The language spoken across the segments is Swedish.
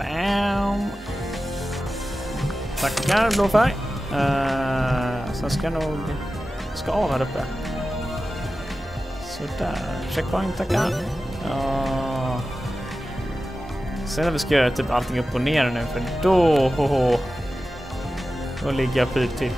Bam! Tackar, blå färg. Uh, sen ska jag nog... Ska av här uppe. Sådär. Checkpoint, tackar. Ja... Sen när vi ska göra typ allting upp och ner nu, för då... Ho, ho, då ligger jag pyrt till.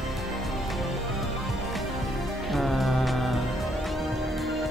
Uh,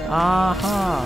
aha!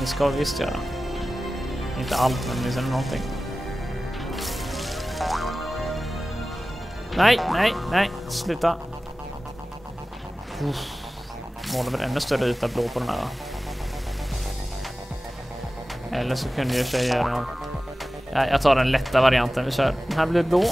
Det ska vi visst göra. Inte allt, men åtminstone någonting. Nej, nej, nej, sluta. Uff. Målar väl ännu större yta blå på den här? Eller så kunde jag sig göra... Ja, jag tar den lätta varianten, vi kör. Den här blir blå.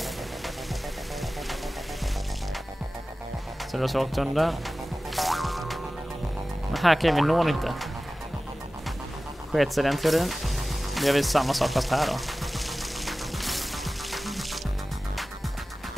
Så det var svagt under. Men här kan vi nå inte. Sket sig den teorin. Då gör vi samma sak fast här då.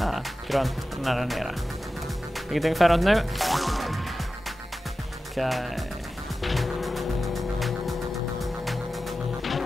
Här, grönt nära nere. Vilket ungefär runt nu. Okej. Eh, okay.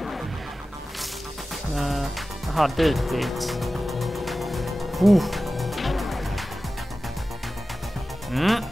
Jaha, uh, dit, dit. Uh. Mm.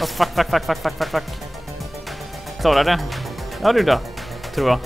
Oh, fuck, fuck, fuck, fuck, fuck, fuck, fuck. Klarar det? Ja, du då. Tror jag.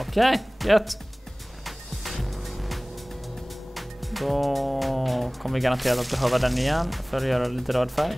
Okej, okay, gött. Då kommer vi garanterat att behöva den igen för att göra lite röd färg.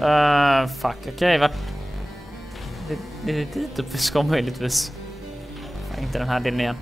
Uh, fuck, okej, okay, vart... Det, det är dit upp vi ska möjligtvis. Fan, inte den här delen igen.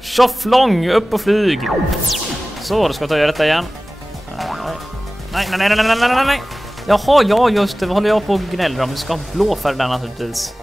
Tjofflång, upp och flyg! Så, då ska vi ta och göra detta igen. Uh, nej, nej, nej, nej, nej, nej, nej! Jaha, ja just det. Vad håller jag på och gnäller om? Vi ska ha blå färg där naturligtvis.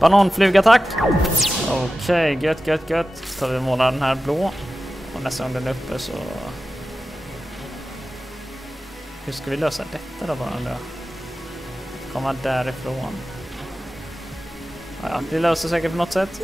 Bananflugattack! Okej, okay, gött, gött, gött. Tar vi och målar den här blå. Och nästa gång den är uppe så... Hur ska vi lösa detta då bara då? Komma därifrån. Ja, ja, det löser säkert på något sätt.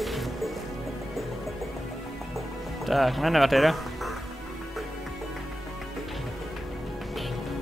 Där, kom igen nu, vart är det?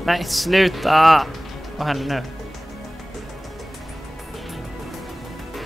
Nej, sluta! Vad händer nu?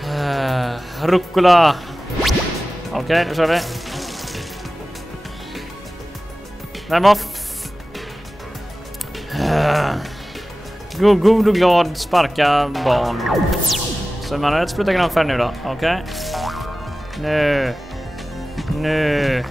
Uh, rucola! Okej, okay, då kör vi. Nej, vad Eh. god, god och glad sparka barn. Så man har rätt spruta grön färg nu då. Okej. Okay. Nu. Nu.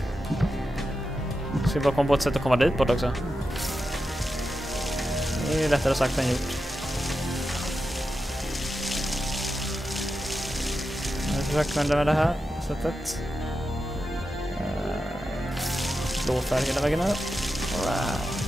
Ska bara komma på ett sätt att komma dit bort också. Det är ju lättare sagt än gjort. Jag försöker vända med det här sättet. Eh. Blå färg hela vägen upp. Right.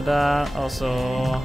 Sådär, och så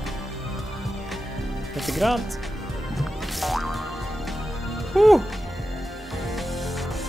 lite grönt.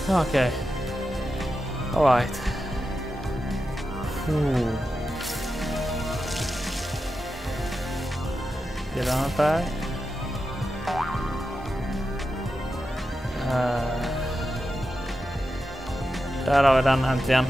Okej. Okay. Alright. Get on back. Uh, där har vi den äntligen.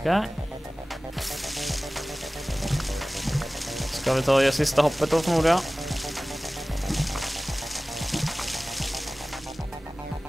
Okej. Okay. Ska vi ta och göra sista hoppet då förmodar jag.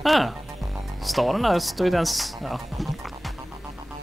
Ah. Staden där står inte ens... Ja.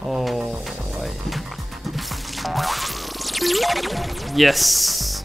Oh, yes!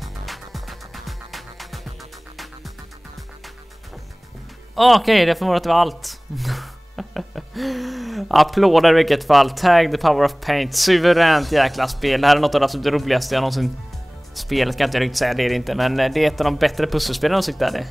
Okej, okay, det förmodar att det var allt. Applåder i vilket fall. Tag the power of paint. Suveränt jäkla spel. Det här är något av det absolut roligaste jag någonsin spelat. Kan inte jag riktigt säga, det är det inte. Men eh, det är ett av de bättre pusselspelen jag tyckte det.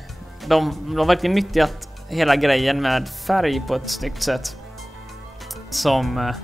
de, de har verkligen nyttjat hela grejen med färg på ett snyggt sätt. Som eh,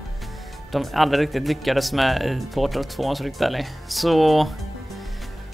de aldrig riktigt lyckades med i Portal 2 om jag riktigt ärlig. Så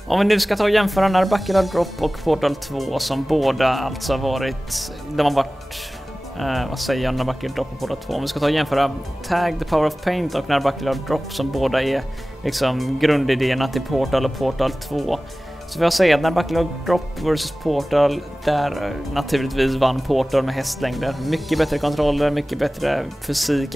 om vi nu ska ta och jämföra Narbacular Drop och Portal 2 som båda alltså har varit... De har varit... Eh, vad säger jag? Narbacular Drop och Portal 2. Om vi ska ta och jämföra Tag the Power of Paint och Narbacular Drop som båda är liksom grundidéerna till Portal och Portal 2. Så får jag säga att Narbacular Drop vs Portal, där naturligtvis vann Portal med hästlängder. Mycket bättre kontroller, mycket bättre fysik,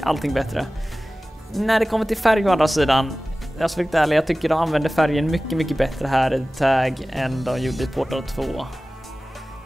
allting bättre. När det kommer till färg å andra sidan, jag ska vara ärlig, jag tycker de använder färgen mycket, mycket bättre här i Tag än de gjorde i Portal 2.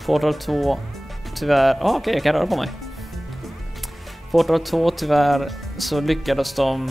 Portal 2, tyvärr... Ah, Okej, okay, jag kan röra på mig. Portal 2, tyvärr, så lyckades de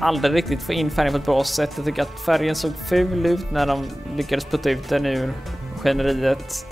aldrig riktigt få in färgen på ett bra sätt. Jag tycker att färgen såg ful ut när de lyckades putta ut den ur maskineriet.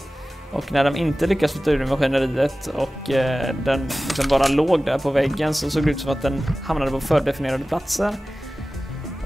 Och när de inte lyckades putta ur den maskineriet och eh, den liksom bara låg där på väggen så såg det ut som att den hamnade på fördefinierade platser.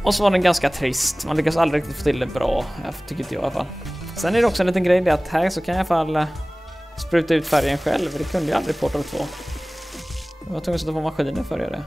Och så var den ganska trist. Man lyckas aldrig riktigt få till det bra, jag tycker inte jag i alla fall. Sen är det också en liten grej det att här så kan jag i alla fall spruta ut färgen själv. Det kunde jag aldrig Portal 2. Jag var tvungen att sätta på maskinen för att göra det.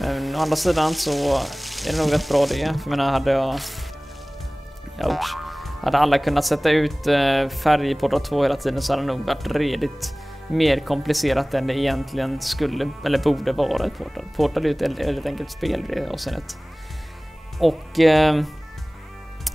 Men å andra sidan så är det nog rätt bra det. För jag menar, hade jag... Ouch. Hade alla kunnat sätta ut eh, färg i Portal 2 hela tiden så hade det nog varit redigt mer komplicerat än det egentligen skulle eller borde vara ett Portal. Portal är ju ett väldigt enkelt spel i det avseendet. Och eh,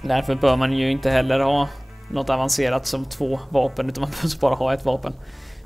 därför bör man ju inte heller ha något avancerat som två vapen utan man behöver bara ha ett vapen.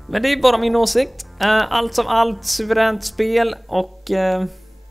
Men det är bara min åsikt. Eh, allt som allt, suveränt spel och eh,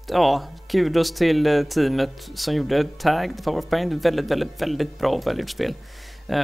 ja, kudos till eh, teamet som gjorde Tag, The Power of Pain. Väldigt, väldigt, väldigt bra välgjort spel.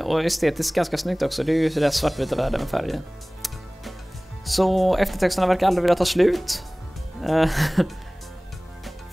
Och estetiskt ganska snyggt också. Det är ju sådär svartvita världen med färger. Så eftertexterna verkar aldrig vilja ta slut.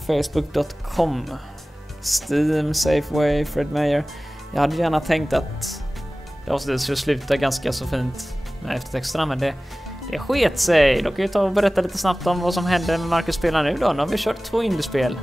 Facebook.com Steam, Safeway, Fred Meyer. Jag hade gärna tänkt att det skulle sluta ganska så fint med eftertexterna men det, det sket sig. Då kan jag ta och berätta lite snabbt om vad som händer med Marcus spelar nu då. Nu har vi kört två indiespel.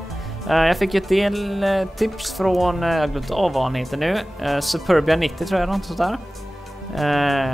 Eh, jag fick ett del eh, tips från, eh, jag har glömt av vad han heter nu, Superbia 90 tror jag, något sånt där.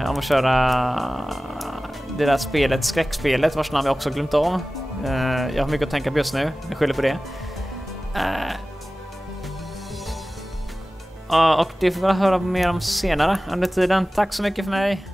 om att köra det där spelet, skräckspelet vars namn jag också glömt av. jag har mycket att tänka på just nu, jag skyller på det och det får vi höra mer om senare under tiden. Tack så mycket för mig.